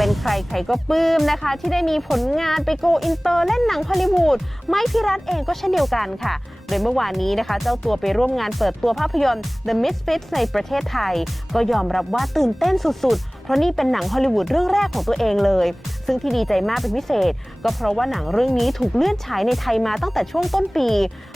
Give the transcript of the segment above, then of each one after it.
เป็นใครใครก็ปลื้มนะคะ ที่ได้มีผลงานไปโกอินเตอร์เล่นหนังฮอลลีวูดไมค์พิรัตเองก็เช่นเดียวกันค่ะโดยเมื่อวานนี้นะคะ เจ้าตัวไปร่วมงานเปิดตัวภาพยนตร์ The Misfits ในประเทศไทย ก็ยอมรับว่าตื่นเต้นสุดๆ เพราะนี่เป็นหนังฮอลลีวูดเรื่องแรกของตัวเองเลย ซึ่งที่ดีใจมากเป็นพิเศษ ก็เพราะว่าหนังเรื่องนี้ถูกเลื่อนฉายในไทยมาตั้งแต่ช่วงต้นปี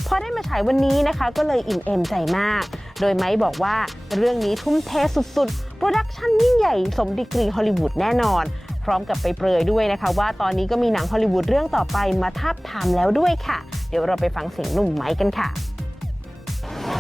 พอได้มาฉายวันนี้นะคะ ก็เลยอิ่มเอมใจมาก โดยไม้บอกว่าเรื่องนี้ทุ่มเทสุดๆ โปรดักชั่นยิ่งใหญ่สมดีกรีฮอลลีวูดแน่นอน พร้อมกับไปเปรยด้วยนะคะ ว่าตอนนี้ก็มีหนังฮอลลีวูดเรื่องต่อไปมาทาบทามแล้วด้วยค่ะ เดี๋ยวเราไปฟังเสียงหนุ่มไม้กันค่ะ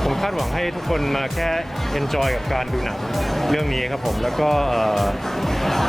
ผมคาดหวังให้ทุกคนมาแค่ enjoy กับการดูหนังเรื่องนี้ครับผม แล้วก็เอ่อ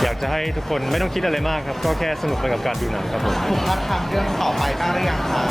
อยากจะให้ทุกคนไม่ต้องคิดอะไรมากครับ ก็แค่สนุกไปกับการดูหนังครับผมถูกทับทามเรื่องต่อไปบ้างหรือยังคะ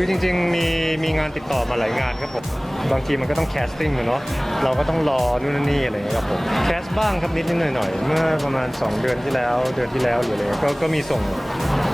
คือจริงๆ มีมีงานติดต่อมาหลายงานครับผมบางทีมันก็ต้องแคสติ้งอะเนาะเราก็ต้องรอนู่นนี่อะไรอย่างเงี้ยครับผมแคสบ้างครับนิดนิดหน่อยหน่อยเมื่อประมาณ 2 เดือนที่แล้วเดือนที่แล้วหรืออะไรเงี้ยก็ก็มีส่ง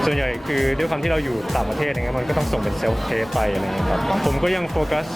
ส่วนใหญ่คือด้วยความที่เราอยู่ต่างประเทศอย่างเงี้ยมันก็ต้องส่งเป็นเซลฟ์เทสไปอะไรเงี้ยครับผมก็ยังโฟกัส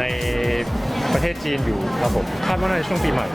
ในประเทศจีนอยู่ครับผมคาดว่าน่าจะช่วงปีใหม่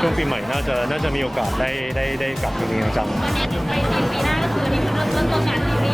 ช่วงปีใหม่น่าจะน่าจะมีโอกาสได้ได้ได้กลับจริงๆจังวันนี้ไปจีนปีหน้าก็คือนี่คือเริ่มเริ่มต้นงานซีรี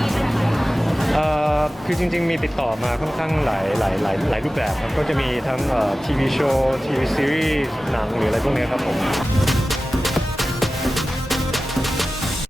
คือจริง ๆ มีติดต่อมาค่อนข้างหลายหลายหลายหลายรูปแบบครับ ก็จะมีทั้งทีวีโชว์ทีวีซีรีส์หนังหรืออะไรพวกนี้ครับผม